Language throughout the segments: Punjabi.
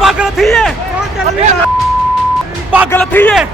ਪੱਗ ਲੱਥੀ ਏ? ਪੱਗ ਲੱਥੀ ਏ।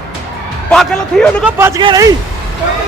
ਪੱਗ ਲੱਥੀ ਉਹਨੂੰ ਕੋ ਬਚ ਕੇ ਰਹੀ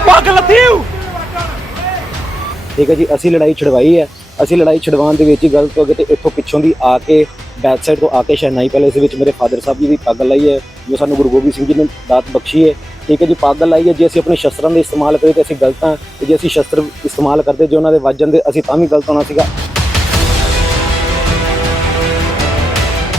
ਪੱਗ ਲੱਥੀ ਠੀਕ ਹੈ ਜੀ, ਅਸੀਂ ਲੜਾਈ ਛਡਵਾਈ ਹੈ। ਅਸੀਂ ਲੜਾਈ ਛਡਵਾਉਣ ਦੇ ਵਿੱਚ ਹੀ ਗਲਤ ਹੋ ਗਏ ਤੇ ਇੱਥੋਂ ਪਿੱਛੋਂ ਦੀ ਆ ਕੇ ਬੈਕ ਸਾਈਡ ਤੋਂ ਆ ਕੇ ਸ਼ਹਿਨਾਈ ਪੈਲੇਸ ਵਿੱਚ ਮੇਰੇ ਫਾਦਰ ਸਾਹਿਬ ਜੀ ਦੀ ਪੱਗ ਲਾਈ ਹੈ, ਜੋ ਸਾਨੂੰ ਗੁਰੂ ਗੋਬਿੰਦ ਸਿੰਘ ਜੀ ਨੇ ਦਾਤ ਬਖਸ਼ੀ ਹੈ। ਠੀਕ ਹੈ ਜੀ, ਪੱਗ ਲਾਈ ਹੈ, ਜੇ ਅਸੀਂ ਆਪਣੇ ਸ਼ਸਤਰਾਂ ਦੇ ਇਸਤੇਮਾਲ ਕਰੀਏ ਤੇ ਅਸੀਂ ਗਲਤ ਹਾਂ ਤੇ ਜੇ ਅਸੀਂ ਸ਼ਸਤਰ ਇਸਤੇਮਾਲ ਕਰਦੇ ਜੇ ਉਹਨਾਂ ਦੇ ਵੱਜਣ ਦੇ, ਅਸੀਂ ਤਾਂ ਵੀ ਗਲਤ ਹੋਣਾ ਸੀਗਾ।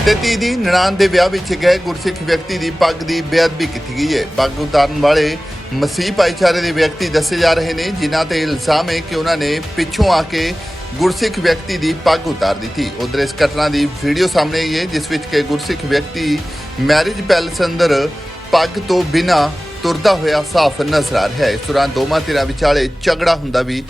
ਤੇ ਧੀ ਦੀ ਨਨਾਣ ਦੇ ਵਿਆਹ ਵਿੱਚ ਗਏ ਗੁਰਸਿੱਖ ਵਿਅਕਤੀ ਦੀ ਪੱਗ ਦੀ ਬੇਅਦਬੀ ਕੀਤੀ ਗਈ ਹੈ। ਪੱਗ ਉਤਾਰਨ ਵਾਲੇ ਮਸੀਹ ਭਾਈਚਾਰੇ ਦੇ ਵਿਅਕਤੀ ਦੱਸੇ ਜਾ ਰਹੇ ਨੇ ਜਿਨ੍ਹਾਂ ਤੇ ਇਲਜ਼ਾਮ ਹੈ ਕਿ ਉਹਨਾਂ ਨੇ ਪਿੱਛੋਂ ਆ ਕੇ ਗੁਰਸਿੱਖ ਵਿਅਕਤੀ ਦੀ ਪੱਗ ਉਤਾਰ ਦਿੱਤੀ। ਉਧਰ ਇਸ ਘਟਨਾ ਦੀ ਵੀਡੀਓ ਸਾਹਮਣੇ ਆਈ ਹੈ ਜਿਸ ਵਿੱਚ ਕਿ ਗੁਰਸਿੱਖ ਵਿਅਕਤੀ ਮੈਰਿਜ ਪੈਲਸ ਅੰਦਰ ਪੱਗ ਤੋਂ ਬਿਨਾਂ ਤੁਰਦਾ ਹੋਇਆ ਸਾਫ਼ ਨਜ਼ਰ ਆ ਰਿਹਾ ਹੈ। ਇਸ ਦੌਰਾਨ ਦੋਵਾਂ ਧਿਰਾਂ ਵਿਚਾਲੇ ਝਗੜਾ ਹੁੰਦਾ ਵੀ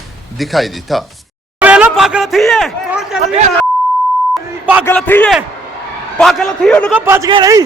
ਦਿਖਾਈ ਦਿੱਤਾ। ਪੱਗ ਲੱਥੀ ਏ ਪੱਗ ਲੱਥੀ ਏ ਪੱਗ ਲੱਥੀ, ਉਹਨੂੰ ਕੋ ਬਚ ਕੇ ਰਹੀ।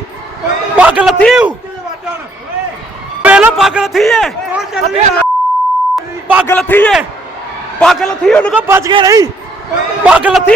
ਪੱਗ ਲੱਥੀ ਊ। ਪੱਗ ਲੱਥੀ ਏ ਪੱਗ ਲੱਥੀ ਏ ਪੱਗ ਲੱਥੀ, ਉਹਨੂੰ ਕੋ ਬਚ ਕੇ ਰਹੀ। ਪੱਗ ਲੱਥੀ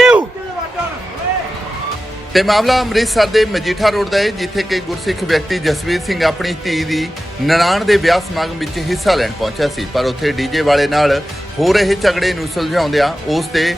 ਤੇ ਮਾਮਲਾ ਅੰਮ੍ਰਿਤਸਰ ਦੇ ਮਜੀਠਾ ਰੋਡ ਦਾ ਹੈ, ਜਿੱਥੇ ਕਿ ਗੁਰਸਿੱਖ ਵਿਅਕਤੀ ਜਸਵੀਰ ਸਿੰਘ ਆਪਣੀ ਧੀ ਦੀ ਨਨਾਣ ਦੇ ਵਿਆਹ ਸਮਾਗਮ ਵਿੱਚ ਹਿੱਸਾ ਲੈਣ ਪਹੁੰਚਿਆ ਸੀ। ਪਰ ਉੱਥੇ ਡੀਜੇ ਵਾਲੇ ਨਾਲ ਹੋ ਰਹੇ ਝਗੜੇ ਨੂੰ ਸੁਲਝਾਉਂਦਿਆਂ ਉਸ ਦੇ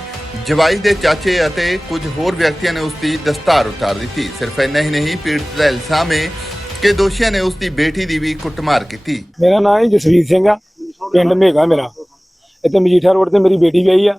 ਜਵਾਈ ਦੇ ਚਾਚੇ ਅਤੇ ਕੁਝ ਹੋਰ ਵਿਅਕਤੀਆਂ ਨੇ ਉਸ ਦੀ ਦਸਤਾਰ ਉਤਾਰ ਦਿੱਤੀ। ਸਿਰਫ ਇੰਨਾ ਹੀ ਨਹੀਂ ਪੀੜਤ ਦਾ ਇਲਜ਼ਾਮ ਹੈ ਕਿ ਦੋਸ਼ੀਆਂ ਨੇ ਉਸ ਦੀ ਬੇਟੀ ਦੀ ਵੀ ਕੁੱਟਮਾਰ ਕੀਤੀ। ਮੇਰਾ ਨਾਮ ਹੈ ਜਸਵੀਰ ਸਿੰਘ ਆ ਪਿੰਡ ਮੇਗਾ ਮੇਰਾ। ਇੱਥੇ ਮਜੀਠਾ ਰੋਡ ਤੇ ਮੇਰੀ ਬੇਟੀ ਗਈ ਆ।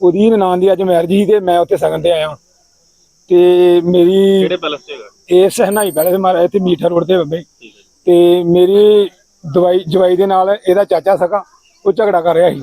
ਉਹਦੀ ਨਨਾਣ ਦੀ ਅੱਜ ਮੈਰਿਜ ਸੀ ਤੇ ਮੈਂ ਉੱਥੇ ਸਗਨ ਤੇ ਆਇਆ ਤੇ ਮੇਰੀ ਕਿਹੜੇ ਪੈਲਸ ਹੈਗਾ? ਇਹ ਸਹਨਾਈ ਪਹਿਲੇ ਮਾਰਾ ਇੱਥੇ ਮਜੀਠਾ ਰੋਡ ਤੇ ਬੰਬੇ। ਤੇ ਮੇਰੀ ਦਵਾਈ ਜਵਾਈ ਦੇ ਨਾਲ ਇਹਦਾ ਚਾਚਾ ਸਗਾ ਉਹ ਝਗੜਾ ਕਰ ਰਿਹਾ ਸੀ।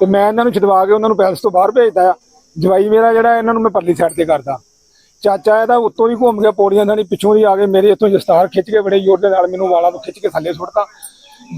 ਤੇ ਮੈਂ ਇਹਨਾਂ ਨੂੰ ਛਡਵਾ ਕੇ ਉਹਨਾਂ ਨੂੰ ਪੈਲਸ ਤੋਂ ਬਾਹਰ ਭੇਜਦਾ ਆ। ਜਵਾਈ ਮੇਰਾ ਜਿਹੜਾ ਇਹਨਾਂ ਨੂੰ ਮੈਂ ਪਰਲੀ ਸਾਈਡ ਤੇ ਕਰਦਾ। ਚਾਚਾ ਇਹਦਾ ਉੱਤੋਂ ਦੀ ਘੁੰਮ ਗਿਆ, ਪੌੜੀਆਂ ਦਾ ਪਿੱਛੋਂ ਦੀ ਆ ਕੇ ਮੇਰੇ ਇੱਥੋਂ ਦਸਤਾਰ ਖਿੱਚ ਕੇ ਬੜੇ ਜ਼ੋਰ ਦੇ ਨਾਲ ਮੈਨੂੰ ਵਾਲਾਂ ਤੋਂ ਖਿੱਚ ਕੇ ਥੱਲੇ ਸੁੱਟਤਾ।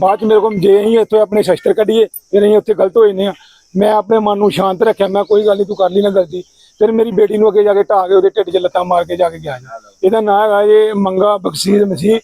ਬਾਅਦ ਚ ਮੇਰੇ ਕੋਲ ਜੇ ਅਸੀਂ ਇੱਥੋਂ ਆਪਣੇ ਸ਼ਸਤਰ ਕੱਢੀਏ, ਫਿਰ ਅਸੀਂ ਉੱਥੇ ਗਲਤ ਹੋ ਜਾਂਦੇ ਆ ਮੈਂ ਆਪਣੇ ਮਨ ਨੂੰ ਸ਼ਾਂਤ ਰੱਖਿਆ, ਮੈਂ ਕੋਈ ਗੱਲ ਨਹੀਂ ਤੂੰ ਕਰ ਲਈ ਨਾ ਗਲਤੀ। ਫਿਰ ਮੇਰੀ ਬੇਟੀ ਨੂੰ ਅੱਗੇ ਜਾ ਕੇ ਢਾਹ ਕੇ ਉਹਦੇ ਢਿੱਡ 'ਚ ਲੱਤਾਂ ਮਾਰ ਕੇ ਜਾ ਕੇ ਗਿਆ ਇਹਦਾ ਨਾਂ ਹੈਗਾ ਜੇ ਮੰਗਾ ਬਖਸ਼ੀਰ ਮਸੀਹ।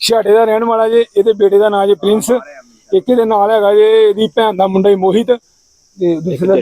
ਛਾੜੇ ਦਾ ਰਹਿਣ ਵਾਲਾ ਜੇ, ਇਹਦੇ ਬੇਟੇ ਦਾ ਨਾਂ ਜੇ ਪ੍ਰਿੰਸ। ਇੱਕ ਇਹਦੇ ਨਾਲ ਹੈਗਾ ਜੇ, ਇਹਦੀ ਭੈਣ ਦਾ ਮੁੰਡਾ ਜੀ ਮੋਹਿਤ। ਤੇ ਦੂਸਰਾ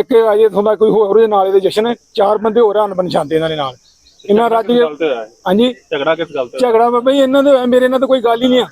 ਇੱਕ ਹੈਗਾ ਜੀ ਥੋੜਾ ਕੋਈ ਹੋਰ ਉਹਦੇ ਨਾਲ ਇਹਦੇ ਜਸ਼ਨ ਹੈ। ਚਾਰ ਬੰਦੇ ਹੋਰ ਹਨ ਬਨਸ਼ਾਂਤੇ ਇਹਨਾਂ ਦੇ ਨਾਲ। ਇਹਨਾਂ ਰੱਜ ਹੈ। ਹਾਂਜੀ। ਝਗੜਾ ਕਿਸ ਗੱਲ ਤੇ? ਝਗੜਾ ਬਾਬਾ ਜੀ ਇਹਨਾਂ ਦੇ ਮੇਰੇ ਨਾਲ ਤਾਂ ਕੋਈ ਗੱਲ ਹੀ ਨਹੀਂ ਆ।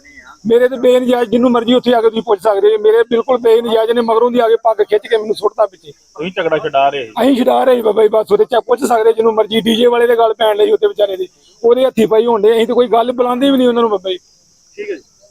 ਮੇਰੇ ਤੇ ਬੇਨਜਾਇਜ਼ ਜਿੰਨੂੰ ਮਰਜ਼ੀ ਉੱਥੇ ਆ ਕੇ ਤੁਸੀਂ ਪੁੱਛ ਸਕਦੇ ਜੀ। ਮੇਰੇ ਬਿਲਕੁਲ ਬੇਨਜਾਇਜ਼ ਨੇ ਮਗਰੋਂ ਦੀ ਆ ਕੇ ਪੱਗ ਖਿੱਚ ਕੇ ਮੈਨੂੰ ਸੁੱਟਤਾ ਪਿੱਛੇ। ਤੁਸੀਂ ਝਗੜਾ ਛਡਾ ਰਹੇ। ਅਸੀਂ ਛਡਾ ਰਹੇ ਬਾਬਾ ਜੀ ਬਸ ਉਹਦੇ ਚ ਪੁੱਛ ਸਕਦੇ ਜਿਹਨੂੰ ਮਰਜ਼ੀ। ਡੀਜੇ ਵਾਲੇ ਦੇ ਗੱਲ ਪੈਣ ਲਈ ਉੱਤੇ ਵਿਚਾਰੇ ਦੀ। ਉਹਦੇ ਹੱਥੀ ਪਾਈ ਹੁੰਦੇ ਅਸੀਂ ਤਾਂ ਕੋਈ ਗੱਲ ਬੁਲਾਉਂਦੇ ਵੀ ਨਹੀਂ ਉਹਨਾਂ ਨੂੰ ਬਾਬਾ ਜੀ।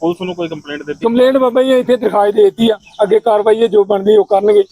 ਪੁਲਿਸ ਨੂੰ ਕੋਈ ਕੰਪਲੇਂਟ ਦਿੱਤੀ? ਕੰਪਲੇਂਟ ਬਾਬਾ ਜੀ ਇੱਥੇ ਦਰਖਾਸਤ ਦੇ ਦਿੱਤੀ ਆ। ਅੱਗੇ ਕਾਰਵਾਈ ਹੈ ਜੋ ਬਣਦੀ ਉਹ ਕਰਨਗੇ।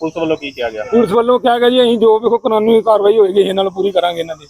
ਪੁਲਿਸ ਵੱਲੋਂ ਕੀ ਕਿਹਾ ਗਿਆ? ਪੁਲਿਸ ਵੱਲੋਂ ਕਿਹਾ ਗਿਆ ਜੀ ਅਸੀਂ ਜੋ ਵੀ ਕੋਈ ਕਾਨੂੰਨੀ ਕਾਰਵਾਈ ਹੋਏਗੀ ਇਹਨਾਂ ਨੂੰ ਪੂਰੀ ਕਰਾਂਗੇ ਇਹਨਾਂ ਦੀ।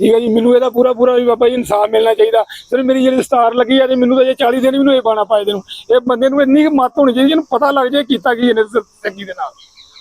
ਠੀਕ ਹੈ ਜੀ ਮੈਨੂੰ ਇਹਦਾ ਪੂਰਾ ਪੂਰਾ ਵੀ ਬਾਬਾ ਜੀ ਇਨਸਾਫ ਮਿਲਣਾ ਚਾਹੀਦਾ। ਸਰ ਮੇਰੀ ਜਿਹੜੀ ਸਟਾਰ ਲੱਗੀ ਆ ਤੇ ਮੈਨੂੰ ਤਾਂ ਜੇ 40 ਦਿਨ ਵੀ ਨਹੀਂ ਹੋਏ ਪਾਣਾ ਪਾਏ ਦੇ ਨੂੰ ਇਹ ਬੰਦੇ ਨੂੰ ਇੰਨੀ ਮੱਤ ਹੋਣੀ ਚਾਹੀਦੀ ਜਿਹਨੂੰ ਪਤਾ ਲੱਗ ਜਾਏ ਕੀਤਾ ਕੀ ਇਹਨੇ ਸੱਗੀ ਦੇ ਨਾਲ।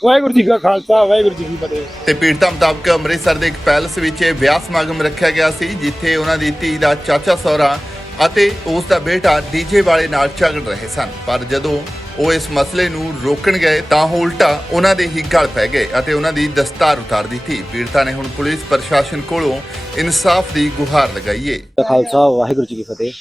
ਵਾਹਿਗੁਰੂ ਜੀ ਕਾ ਖਾਲਸਾ ਵਾਹਿਗੁਰੂ ਜੀ ਕੀ ਫਤਿਹ। ਤੇ ਪੀੜਤਾਂ ਮੁਤਾਬਕ ਅੰਮ੍ਰਿਤਸਰ ਦੇ ਇੱਕ ਪੈਲਸ ਵਿੱਚ ਇਹ ਵਿਆਹ ਸਮਾਗਮ ਰੱਖਿਆ ਗਿਆ ਸੀ ਜਿੱਥੇ ਉਹਨਾਂ ਦੀ ਧੀ ਦਾ ਚਾਚਾ ਸਹੁਰਾ ਅਤੇ ਉਸ ਦਾ ਬੇਟਾ ਡੀਜੇ ਵਾਲੇ ਨਾਲ ਝਗੜ ਰਹੇ ਸਨ। ਪਰ ਜਦੋਂ ਉਹ ਇਸ ਮਸਲੇ ਨੂੰ ਰੋਕਣ ਗਏ ਤਾਂ ਉਹ ਉਲਟਾ ਉਹਨਾਂ ਦੇ ਹੀ ਗਲ ਪੈ ਗਏ ਅਤੇ ਉਹਨਾਂ ਦੀ ਦਸਤਾਰ ਉਤਾਰ ਦਿੱਤੀ। ਪੀੜਤਾ ਨੇ ਹੁਣ ਪੁਲਿਸ ਪ੍ਰਸ਼ਾਸਨ ਕੋਲੋਂ ਇਨਸਾਫ ਦੀ ਗੁਹਾਰ ਲਗਾਈ ਹੈ ਖਾਲਸਾ, ਵਾਹਿਗੁਰੂ ਜੀ ਕੀ ਫਤਿਹ।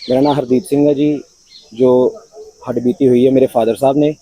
ਮੇਰਾ ਨਾਮ ਹਰਦੀਪ ਸਿੰਘ ਹੈ ਜੀ, ਜੋ ਹੱਡ ਬੀਤੀ ਹੋਈ ਹੈ ਮੇਰੇ ਫਾਦਰ ਸਾਹਿਬ ਨੇ।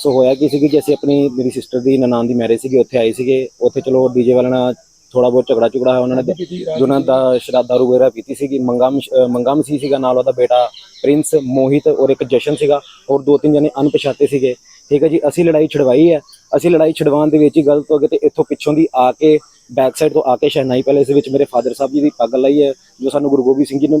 ਸੋ ਹੋਇਆ ਕੀ ਸੀ ਕਿ ਅਸੀਂ ਆਪਣੀ ਮੇਰੀ ਸਿਸਟਰ ਦੀ ਨਨਾਣ ਦੀ ਮੈਰਿਜ ਸੀਗੀ, ਉੱਥੇ ਆਏ ਸੀਗੇ। ਉੱਥੇ ਚਲੋ ਡੀਜੇ ਵਾਲਿਆਂ ਨਾਲ ਥੋੜਾ ਬਹੁਤ ਝਗੜਾ ਝੁਗੜਾ ਹੋਇਆ ਉਹਨਾਂ ਨੇ ਜੋ ਉਹਨਾਂ ਦਾ ਸ਼ਰਾਬ ਦਾਰੂ ਵਗੈਰਾ ਪੀਤੀ ਸੀਗੀ, ਮੰਗਮ ਮੰਗਮ ਸੀ ਸੀਗਾ, ਨਾਲ ਉਹਦਾ ਬੇਟਾ ਪ੍ਰਿੰਸ ਮੋਹਿਤ ਔਰ ਇੱਕ ਜਸ਼ਨ ਸੀਗਾ ਔਰ ਦੋ ਤਿੰਨ ਜਣੇ ਅਣਪਛਾਤੇ ਸੀਗੇ। ਠੀਕ ਹੈ ਜੀ, ਅਸੀਂ ਲੜਾਈ ਛਡਵਾਈ ਹੈ। ਅਸੀਂ ਲੜਾਈ ਛਡਵਾਉਣ ਦੇ ਵਿੱਚ ਹੀ ਗਲਤ ਹੋ ਗਏ ਤੇ ਇੱਥੋਂ ਪਿੱਛੋਂ ਦੀ ਆ ਕੇ ਬੈਕ ਸਾਈਡ ਤੋਂ ਆ ਕੇ ਸ਼ਹਿਨਾਈ ਪੈਲੇਸ ਦੇ ਵਿੱਚ ਮੇਰੇ ਫਾਦਰ ਸਾਹਿਬ ਜੀ ਦੀ ਪੱਗ ਲਾਈ ਹੈ, ਜੋ ਸਾਨੂੰ ਗੁਰੂ ਗੋਬਿੰਦ ਸਿੰਘ ਜੀ ਨੇ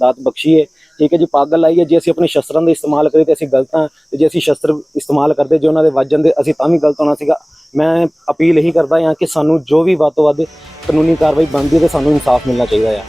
ਦਾਤ ਬਖਸ਼ੀ ਹੈ। ਠੀਕ ਹੈ ਜੀ ਪੱਗ ਲਾਈ ਹੈ ਜੇ ਅਸੀਂ ਆਪਣੇ ਸ਼ਸਤਰਾਂ ਦਾ ਇਸਤੇਮਾਲ ਕਰੀਏ ਤੇ ਅਸੀਂ ਗਲਤ ਹਾਂ ਤੇ ਜੇ ਅਸੀਂ ਸ਼ਸਤਰ ਇਸਤੇਮਾਲ ਕਰਦੇ ਜੇ ਉਹਨਾਂ ਦੇ ਵੱਜਣ ਦੇ ਅਸੀਂ ਤਾਂ ਵੀ ਗਲਤ ਹੋਣਾ ਸੀਗਾ। ਮੈਂ ਅਪੀਲ ਇਹੀ ਕਰਦਾ ਹਾਂ ਕਿ ਸਾਨੂੰ ਜੋ ਵੀ ਵੱਧ ਤੋਂ ਵੱਧ ਕਾਨੂੰਨੀ ਕਾਰਵਾਈ ਬਣਦੀ ਹੈ ਤੇ ਸਾਨੂੰ ਇਨਸਾਫ ਮਿਲਣਾ ਚਾਹੀਦਾ ਹੈ।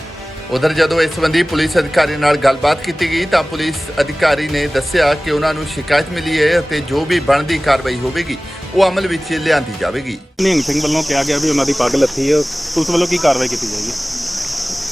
ਉਧਰ ਜਦੋਂ ਇਸ ਸੰਬੰਧੀ ਪੁਲਿਸ ਅਧਿਕਾਰੀ ਨਾਲ ਗੱਲਬਾਤ ਕੀਤੀ ਗਈ ਤਾਂ ਪੁਲਿਸ ਅਧਿਕਾਰੀ ਨੇ ਦੱਸਿਆ ਕਿ ਉਹਨਾਂ ਨੂੰ ਸ਼ਿਕਾਇਤ ਮਿਲੀ ਹੈ ਅਤੇ ਜੋ ਵੀ ਬਣਦੀ ਕਾਰਵਾਈ ਹੋਵੇਗੀ ਉਹ ਅਮਲ ਵਿੱਚ ਲਿਆਂਦੀ ਜਾਵੇਗੀ। ਨਿਹੰਗ ਸਿੰਘ ਵੱਲੋਂ ਕਿਹਾ ਗਿਆ ਵੀ ਉਹਨਾਂ ਦੀ ਪੱਗ ਲੱਥੀ ਹੈ। ਪੁਲਿਸ ਵੱਲੋਂ ਕੀ ਕਾਰਵਾਈ ਕੀਤੀ ਜਾਏਗੀ?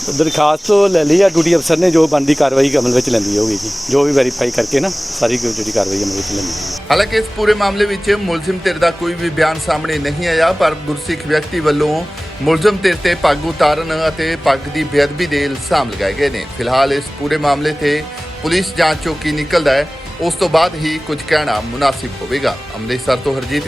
ਦਰਖਾਸਤ ਲੈ ਲਈ ਆ ਡਿਊਟੀ ਅਫਸਰ ਨੇ, ਜੋ ਬਣਦੀ ਕਾਰਵਾਈ ਅਮਲ ਵਿੱਚ ਲੈਂਦੀ ਹੋਊਗੀ ਜੀ। ਜੋ ਵੀ ਵੈਰੀਫਾਈ ਕਰਕੇ ਨਾ, ਸਾਰੀ ਜਿਹੜੀ ਕਾਰਵਾਈ ਅਮਲ ਵਿੱਚ ਲੈਂਦੀ ਹੈ ਹਾਲਾਂਕਿ ਇਸ ਪੂਰੇ ਮਾਮਲੇ ਵਿੱਚ ਮੁਲਜ਼ਮ ਧਿਰ ਦਾ ਕੋਈ ਵੀ ਬਿਆਨ ਸਾਹਮਣੇ ਨਹੀਂ ਆਇਆ, ਪਰ ਗੁਰਸਿੱਖ ਵਿਅਕਤੀ ਵੱਲੋਂ ਮੁਲਜ਼ਮ ਧਿਰ ਤੇ ਪੱਗ ਉਤਾਰਨ ਅਤੇ ਪੱਗ ਦੀ ਬੇਅਦਬੀ ਦੇ ਇਲਜ਼ਾਮ ਲਗਾਏ ਗਏ ਨੇ। ਫਿਲਹਾਲ ਇਸ ਪੂਰੇ ਮਾਮਲੇ ਤੇ ਪੁਲਿਸ ਜਾਂਚ ਚੋਂ ਕੀ ਨਿਕਲਦਾ ਹੈ। ਉਸ ਤੋਂ ਬਾਅਦ ਹੀ ਕੁਝ ਕਹਿਣਾ ਮੁਨਾਸਿਬ ਹੋਵੇਗਾ। ਅੰਮ੍ਰਿਤਸਰ ਤੋਂ ਹਰਜੀਤ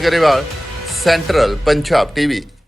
ਗਰੇਵਾਲ, ਸੈਂਟਰਲ ਪੰਜਾਬ ਟੀਵੀ।